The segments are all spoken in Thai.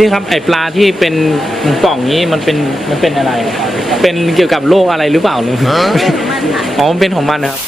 พี่ครับไอปลาที่เป็นกล่องนี้มันเป็นมันเป็นอะไร เป็นเกี่ยวกับโรคอะไรหรือเปล่าหรือมันค่ะอ๋อมันเป็นของมันนะครับ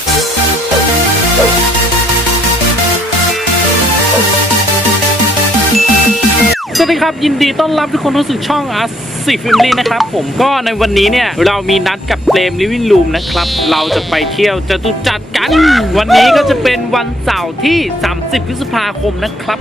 สวัสดีครับ ยินดีต้อนรับทุกคนเข้าสู่ช่องอาร์สิฟิมลี่นะครับผมก็ในวันนี้เนี่ย เรามีนัดกับเปรมลิวิ n ลูมนะครับ เราจะไปเที่ยวจตุจักรกัน วันนี้ก็จะเป็นวันเสาร์ที่ 30 พฤษภาคมนะครับ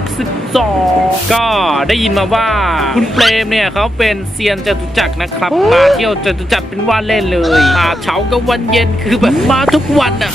2562 ก็ได้ยินมาว่าคุณเปรมเนี่ยเขาเป็นเซียนจตุจักรนะครับ มาเที่ยวจตุจักรเป็นว่าเล่นเลย มาเช้ากับวันเย็นคือแบบมาทุกวันอะ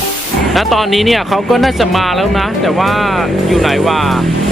ณตอนนี้เนี่ยเขาก็น่าจะมาแล้วนะ แต่ว่าอยู่ไหนวะ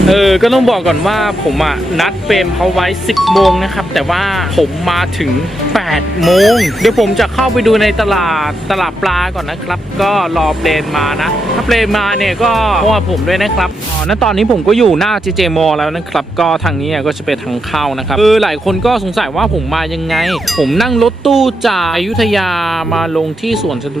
เออก็ต้องบอกก่อนว่าผมอะนัดเฟรมเขาไว้ 10 โมงนะครับ แต่ว่าผมมาถึง 8 โมง เดี๋ยวผมจะเข้าไปดูในตลาดตลาดปลาก่อนนะครับ ก็รอเปรมมานะาเปรมมาเนี่ยก็พราะว่าผมด้วยนะครับอ๋อณตอนนี้ผมก็อยู่หน้า JJ m a l l แล้วนะครับ ก็ทางนี้เนี่ยก็จะเป็นทางเข้านะครับเออหลายคนก็สงสัยว่าผมมายังไง ผมนั่งรถตู้จากอยุธยามาลงที่สวนจตุ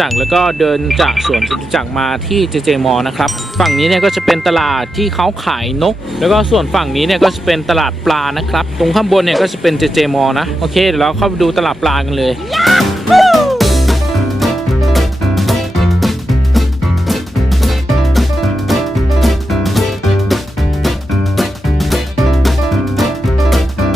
จักรแล้วก็เดินจากสวนจตุจักรมาที่ JJ m a l l นะครับฝั่งนี้เนี่ยก็จะเป็นตลาดที่เขาขายนก แล้วก็ส่วนฝั่งนี้เนี่ยก็จะเป็นตลาดปลานะครับ ตรงข้างบนเนี่ยก็จะเป็น JJ m a l l นะโอเคเดี๋ยวเราเข้าไปดูตลาดปลากันเลย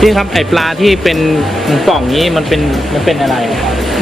พี่ครับไอปลาที่เป็นกล่องนี้มันเป็นมันเป็นอะไร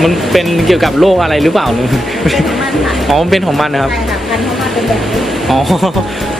มันเป็นเกี่ยวกับโรคอะไรหรือเปล่าหรือเป็นมันค่ะอ๋อมันเป็นของมันนะครับใช่ค่ะพันธุ์เข้ามาเป็นแบบนี้อ๋อ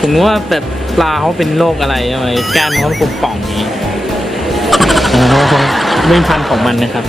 ผมนึกว่าแบบปลาเขาเป็นโรคอะไรใช่ไหมแก้มเขาเป็นป่องอย่างนี้อ๋อเป็นพันธุ์ของมันนะครับ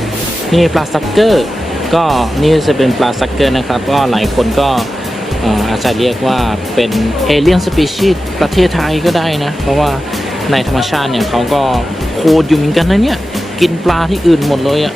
นี่ปลาซักเกอร์ ก็นี่จะเป็นปลาซักเกอร์นะครับ ก็หลายคนก็เอ่ออาจจะเรียกว่าเป็นเอเลียนสปีชีส์ประเทศไทยก็ได้นะ เพราะว่า ในธรรมชาติเนี่ยเขาก็โคดอยู่เหมือนกันนะเนี่ย กินปลาที่อื่นหมดเลยอะ่ะ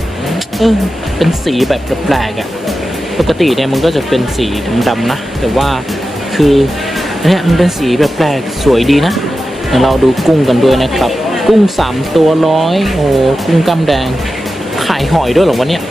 เออเป็นสีแบบแปลกๆอะ่ะปกติเนี่ยมันก็จะเป็นสีดำๆนะ แต่ว่าคืออันเนี่ยมันเป็นสีแบบแปลกสวยดีนะเดี๋ยวเราดูกุ้งกันด้วยนะครับ กุ้งสามตัวร้อยโอ้กุ้งกำแดงขายหอยด้วยหรอวะเนี่ย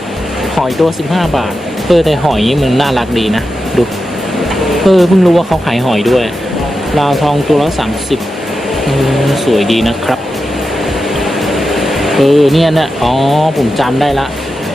หอยตัว 15 บาทเออแต่หอยนี่มันน่ารักดีนะดูเออเพิ่งรู้ว่าเขาขายหอยด้วยลาวทองตัวละ30 เออสวยดีนะครับ เออเนี่ยเนี่ยอ๋อผมจำได้ละ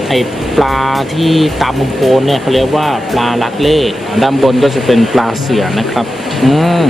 ไอปลาที่ตามมุมโพนเนี่ยเขาเรียกว่าปลาลักเล่ ด้านบนก็จะเป็นปลาเสือนะครับ อืม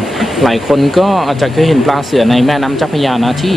หลายคนก็อาจจะเคยเห็นปลาเสือในแม่น้ำเจ้าพระยานะที่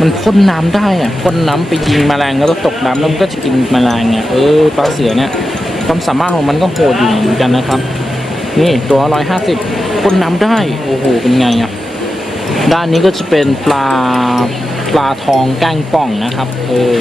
มันพ่นน้ำได้อะพ่นน้ำไปยิงแมลงแล้วก็ตกน้ำแล้วมันก็จะกินแมลงเนี่ยเออปลาเสือเนี่ยความสามารถของมันก็โหดอยู่เหมือนกันนะครับ นี่ตัวร้อยห้าสิบพ่นน้ำได้ โอ้โหเป็นไงอะ ด้านนี้ก็จะเป็นปลาปลาทองก้างป่องนะครับ เออ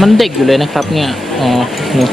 มันเด็กอยู่เลยนะครับ เนี่ย อ๋อเนี่ย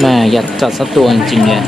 แม่อยากจัดสักตัวจริงๆเลย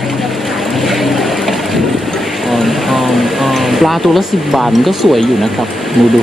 ออมออมอปลาตัวละสิบบาทมันก็สวยอยู่นะครับดูดู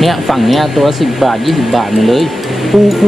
เนี่ยฝั่งเนี้ยตัวละสิบบาทยี่สิบาทหมดเลยโอ้โห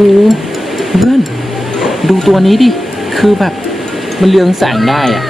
เพื่อนดูตัวนี้ดิ คือแบบมันเรืองแสงได้อะ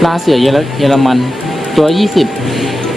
ปลาเสือเยอรเยอรมันตัวยี่สิบ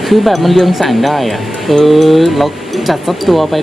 คือแบบมันเรืองแสงได้อะเออ เราจัดสักตัวไป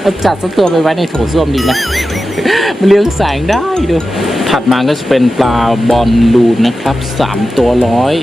เอาจัดสักตัวไปไว้ในโถส้วมดีไหมมันเรืองแสงได้ดู ถัดมาก็จะเป็นปลาบอลลูนนะครับสามตัวร้อย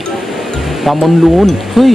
ปลาบอลลูน เฮ้ย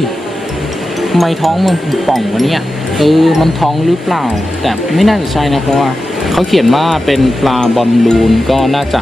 ทำไมท้องมันป่องวะเนี่ย เออ มันท้องหรือเปล่า แต่ไม่น่าจะใช่นะเพราะว่าเขาเขียนว่าเป็นปลาบอลลูนก็น่าจะ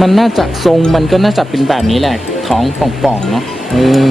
มันน่าจะทรงมันก็น่าจะเป็นแบบนี้แหละ ท้องป่องๆเนาะ เออ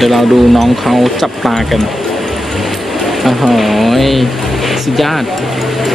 เดี๋ยวเราดูน้องเขาจับปลากันโอ้โหยสุดยอด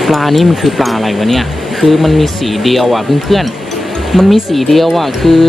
ปลานี้มันคือปลาอะไรวะเนี่ย คือมันมีสีเดียวอะเพื่อนๆ มันมีสีเดียวอะคือ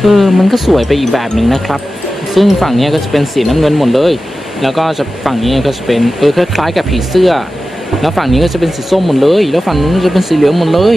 เออมันก็สวยไปอีกแบบหนึ่งนะครับ ซึ่งฝั่งเนี้ยก็จะเป็นสีน้ำเงินหมดเลย แล้วก็จะฝั่งนี้ก็จะเป็นเออคล้ายๆกับผีเสื้อ แล้วฝั่งนี้ก็จะเป็นสีส้มหมดเลย แล้วฝั่งนู้นก็จะเป็นสีเหลืองหมดเลย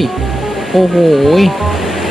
โอ้โห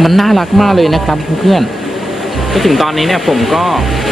มันน่ารักมากเลยนะครับเพื่อนๆ ก็ถึงตอนนี้เนี่ยผมก็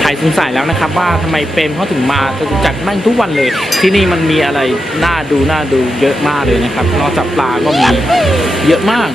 หายสงสัยแล้วนะครับว่าทำไมเปรมเขาถึงมาจตุจักรนั่งทุกวันเลย ที่นี่มันมีอะไรน่าดูน่าดูเยอะมากเลยนะครับนอกจากปลาก็มีเยอะมาก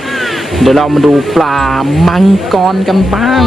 เดี๋ยวเรามาดูปลามังกรกันบ้าง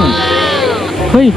เฮ้ย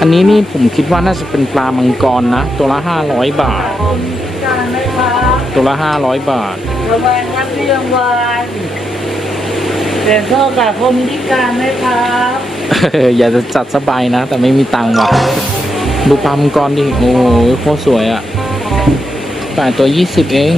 อันนี้นี่ผมคิดว่าน่าจะเป็นปลามังกรนะ ตัวละห้าร้อยบาท ตัวละห้าร้อยบาทประมาณนักเรียนวันแต่โทษกับคนพิการไหมครับ อยากจะจัดสบายนะ แต่ไม่มีตังค์ว่ะ ดูปลามังกรดิ โอ้โหโคตรสวยอะ่ะปลาตัวยี่สิบเอง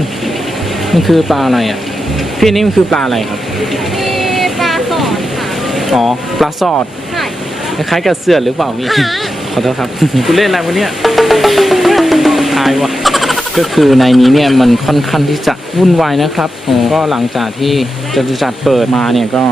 มันคือปลาอะไรอะ่ะ พี่นี่มันคือปลาอะไรครับ มีปลาสอนค่ะ อ๋อ ปลาสอด ใช่คล้ายๆกับเสือหรือเปล่าพี่ ขอโทษครับกูเล่นอะไรวะเนี่ยอายวะก็คือในนี้เนี่ยมันค่อนข้างที่จะวุ่นวายนะครับอ๋อก็หลังจากที่จะจัดเปิดมาเนี่ยก็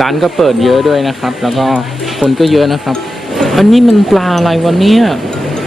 ร้านก็เปิดเยอะด้วยนะครับ แล้วก็ คนก็เยอะนะครับ อันนี้มันปลาอะไรวันนี้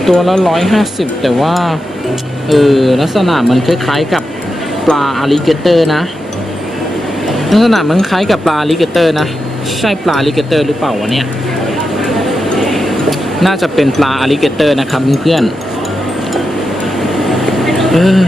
ตัวละร้อยห้าสิบแต่ว่า เออลักษณะมันคล้ายๆกับปลาอ l ลิเกเตอร์นะ ลักษณะมันคล้ายกับปลาอ l ลิเกเตอร์นะ ใช่ปลาอ l ลิเกเตอร์หรือเปล่าวะเนี่ย น่าจะเป็นปลาอ l ลิเกเตอร์นะครับเพื่อนเออ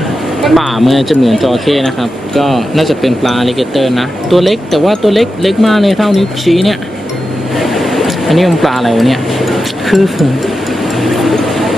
ป่ามันจะเหมือนจระเข้นะครับ ก็น่าจะเป็นปลาอ l ลิเกเตอร์นะ ตัวเล็กแต่ว่าตัวเล็กเล็กมากเลยเท่านิ้วชี้เนี่ย อันนี้มันปลาอะไรวะเนี่ย คือผม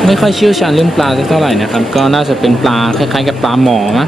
ไม่ค่อยเชี่ยวชาญเรื่องปลาสักเท่าไหร่นะครับ ก็น่าจะเป็นปลาคล้ายๆกับปลาหมอนะ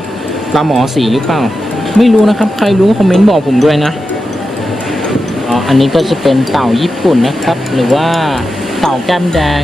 ปลาหมอสีหรือเปล่า ไม่รู้นะครับ ใครรู้คอมเมนต์บอกผมด้วยนะอ๋ออันนี้ก็จะเป็นเต่าญี่ปุ่นนะครับ หรือว่าเต่าแก้มแดง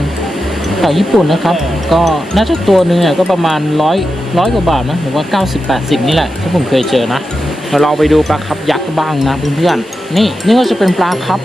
เต่าญี่ปุ่นนะครับ ก็น่าจะตัวหนึ่งอะก็ประมาณร้อยร้อยกว่าบาทนะหรือว่า 90 80 นี่แหละที่ผมเคยเจอนะเดี๋ยวเราไปดูปลาคับยักษ์บ้างนะเพื่อนๆนี่นี่ก็จะเป็นปลาคับ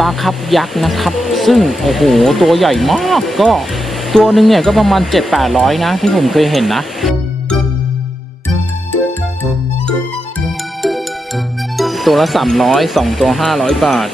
ปลาคับยักษ์นะครับ ซึ่งโอ้โหตัวใหญ่มากก็ตัวหนึ่งเนี่ยก็ประมาณ 7 800 นะ ที่ผมเคยเห็นนะตัวละ 300 2 ตัว 500 บาท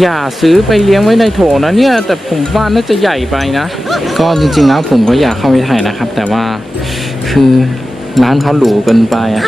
อย่าซื้อไปเลี้ยงไว้ในโถนะเนี่ย แต่ผมว่าน่าจะใหญ่ไปนะ ก็จริงๆแล้วผมก็อยากเข้าไปถ่ายนะครับ แต่ว่าคือร้านเขาหรูเกินไปอะ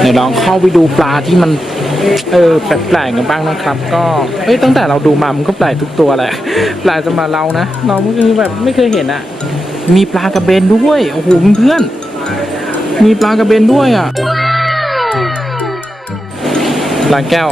เดี๋ยว ลองเข้าไปดูปลาที่มันเออแปลกๆกันบ้างนะครับ ก็เอ้ยตั้งแต่เราดูมามันก็แปลกทุกตัวแหละแปลกจะมาเรานะเราไม่เคยแบบไม่เคยเห็นอะมีปลากระเบนด้วยโอ้โหเพื่อนมีปลากระเบนด้วยอะปลาแก้ว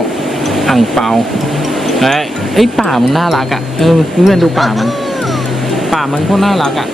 อ่างเปาเอ้ยเอ้ยป่ามันน่ารักอะเออเพื่อนดูป่ามัน ป่ามันโคตรน่ารักอะ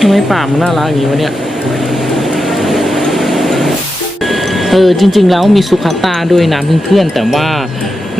ทำไมป่ามันน่ารักอย่างนี้วะเนี่ยเออจริง ๆ แล้วมีสุขาตาด้วยนะเพื่อนๆแต่ว่า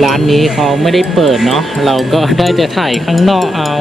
ร้านนี้เขาไม่ได้เปิดเนาะเราก็ได้แต่ถ่ายข้างนอกเอา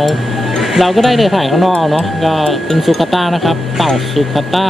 เราก็ได้แต่ถ่ายข้างนอกเอาเนาะก็เป็นสุขาตานะครับ เต่าสุขาตา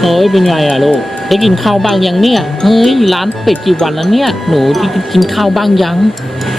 เฮ้ยเป็นไงอะลูกได้กินข้าวบ้างยังเนี่ยเฮ้ยร้านปิดกี่วันแล้วเนี่ย หนูได้กินข้าวบ้างยัง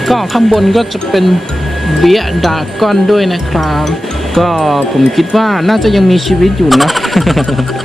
ก็ข้างบนก็จะเป็นเบียดาก้อนด้วยนะครับ ก็ผมคิดว่าน่าจะยังมีชีวิตอยู่นะ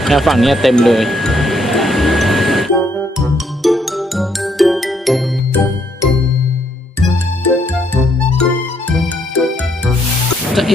แล้วฝั่งเนี้ยเต็มเลย จะเอ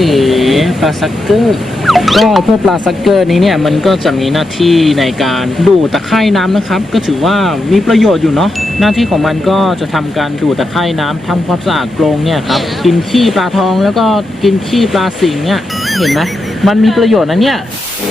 ปลาซักเกอร์ก็พวกปลาซักเกอร์นี้เนี่ยมันก็จะมีหน้าที่ในการดูดตะไคร่น้ำนะครับ ก็ถือว่ามีประโยชน์อยู่เนาะหน้าที่ของมันก็จะทำการดูดตะไคร่น้ำทำความสะอาดกรงเนี่ยครับกินขี้ปลาทองแล้วก็กินขี้ปลาสิงเนี่ยเห็นไหมมันมีประโยชน์นะเนี่ย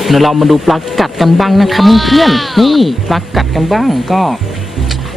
เดี๋ยวเรามาดูปลากัดกันบ้างนะครับเพื่อนนี่ปลากัดกันบ้างก็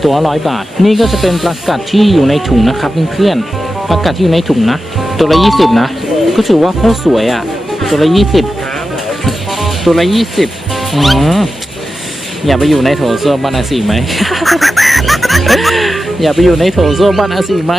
ตัวร้อยบาท นี่ก็จะเป็นปลากัดที่อยู่ในถุงนะครับเพื่อนๆปลากัดที่อยู่ในถุงนะ ตัวละยี่สิบนะ ก็ถือว่าโคตรสวยอะ ตัวละยี่สิบตัวละยี่สิบอืมอย่าไปอยู่ในโถส้วมบ้านอาสีไหม อย่าไปอยู่ในโถส้วมบ้านอาสีไหม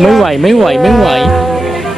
ไม่ไหวไม่ไหวไม่ไหว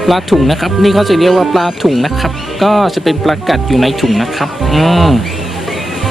ปลาถุงนะครับ นี่เขาจะเรียกว่าปลาถุงนะครับ ก็จะเป็นปลากัดอยู่ในถุงนะครับ อืม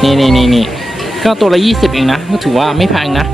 นี่นี่นี่นี่ก็ตัวละยี่สิบเองนะ ก็ถือว่าไม่แพงนะ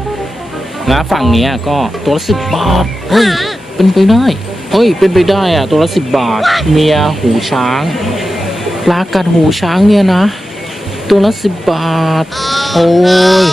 แล้วฝั่งนี้ก็ตัวละสิบบาทเฮ้ย เป็นไปได้ เฮ้ย เป็นไปได้อะตัวละสิบบาท เมียหูช้างปลากัดหูช้างเนี่ยนะ ตัวละสิบบาท โอ้ย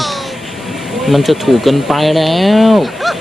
มันจะถูกเกินไปแล้ว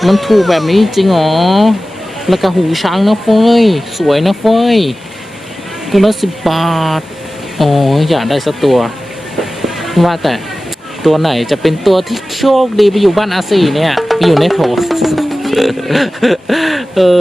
มันถูกแบบนี้จริงหรอแล้วก็หูช้างนะเฟ้ย สวยนะเฟ้ย ตัวละสิบบาท โอ้ยอยากได้สักตัว ว่าแต่ตัวไหนจะเป็นตัวที่โชคดีไปอยู่บ้านอาซีเนี่ย ไปอยู่ในโถ เออ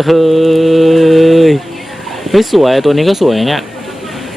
เฮ้ยสวยตัวนี้ก็สวยเนี่ย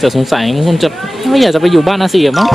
จะสงสัยมันคงจะไม่อยากจะไปอยู่บ้านอาซีอมั้ง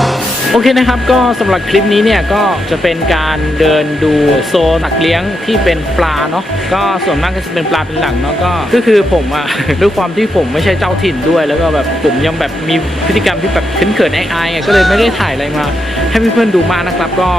โอเคนะครับก็สำหรับคลิปนี้เนี่ยก็จะเป็นการเดินดูโซนตักเลี้ยงที่เป็นปลาเนาะก็ส่วนมากก็จะเป็นปลาเป็นหลังเนาะก็ก็คือผมอะด้วยความที่ผมไม่ใช่เจ้าถิ่นด้วย แล้วก็แบบผมยังแบบมีพฤติกรรมที่แบบขึ้นเขินๆอายๆไงก็เลยไม่ได้ถ่ายอะไรมา ให้เพื่อนๆดูมากนะครับ ก็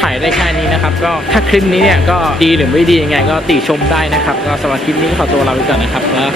ถ่ายได้แค่นี้นะครับ ก็ถ้าคลิปนี้เนี่ยก็ดีหรือไม่ดียังไง ก็ติชมได้นะครับ ก็สำหรับคลิปนี้ขอตัวลาไปก่อนนะครับแล้ว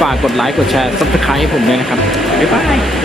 ฝากกดไลค์กดแชร์ subscribe ให้ผมด้วยนะครับบ๊ายบาย